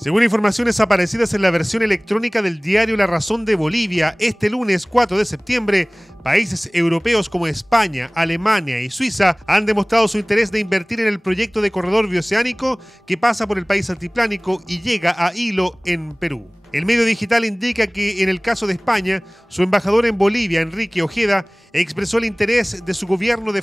Según informaciones aparecidas en la versión electrónica del diario La Razón de Bolivia, este lunes 4 de septiembre, países europeos como España, Alemania y Suiza han demostrado su interés de invertir en el proyecto de corredor bioceánico que pasa por el país altiplánico y llega a Hilo, en Perú. El medio digital indica que en el caso de España, su embajador en Bolivia, Enrique Ojeda, expresó el interés de su gobierno de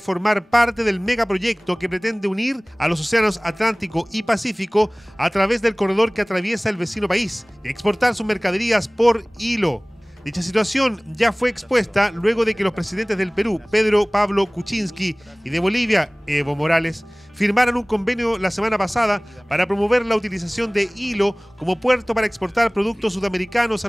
formar parte del megaproyecto que pretende unir a los océanos Atlántico y Pacífico a través del corredor que atraviesa el vecino país y exportar sus mercaderías por hilo. Dicha situación ya fue expuesta luego de que los presidentes del Perú, Pedro Pablo Kuczynski, y de Bolivia, Evo Morales, firmaran un convenio la semana pasada para promover la utilización de hilo como puerto para exportar productos sudamericanos a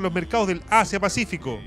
los mercados del Asia-Pacífico.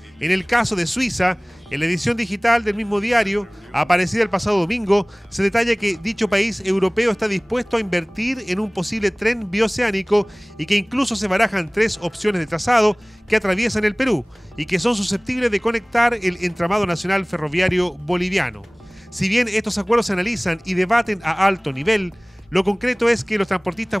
En el caso de Suiza, en la edición digital del mismo diario, aparecida el pasado domingo, se detalla que dicho país europeo está dispuesto a invertir en un posible tren bioceánico y que incluso se barajan tres opciones de trazado que atraviesan el Perú y que son susceptibles de conectar el entramado nacional ferroviario boliviano. Si bien estos acuerdos se analizan y debaten a alto nivel, lo concreto es que los transportistas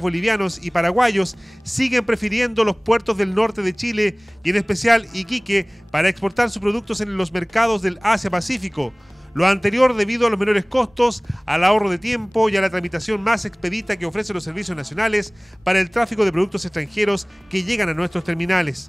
bolivianos y paraguayos siguen prefiriendo los puertos del norte de Chile y en especial Iquique para exportar sus productos en los mercados del Asia-Pacífico. Lo anterior debido a los menores costos, al ahorro de tiempo y a la tramitación más expedita que ofrecen los servicios nacionales para el tráfico de productos extranjeros que llegan a nuestros terminales.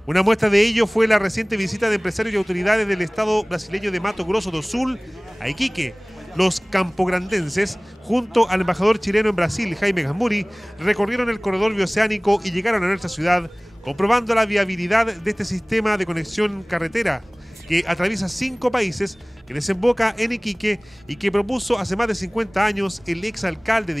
Una muestra de ello fue la reciente visita de empresarios y autoridades del estado brasileño de Mato Grosso do Sul a Iquique, los campograndenses, junto al embajador chileno en Brasil, Jaime Gamburi, recorrieron el corredor bioceánico y llegaron a nuestra ciudad, comprobando la viabilidad de este sistema de conexión carretera que atraviesa cinco países, que desemboca en Iquique y que propuso hace más de 50 años el exalcalde de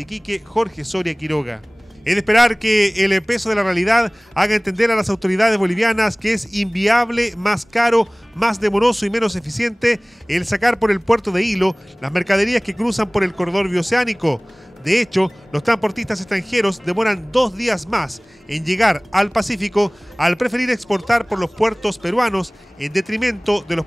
Iquique, Jorge Soria Quiroga. Es esperar que el peso de la realidad haga entender a las autoridades bolivianas que es inviable, más caro, más demoroso y menos eficiente el sacar por el puerto de Hilo las mercaderías que cruzan por el corredor bioceánico. De hecho, los transportistas extranjeros demoran dos días más en llegar al Pacífico al preferir exportar por los puertos peruanos en detrimento de los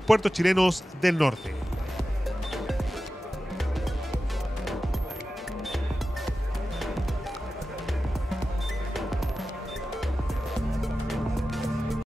puertos chilenos del norte.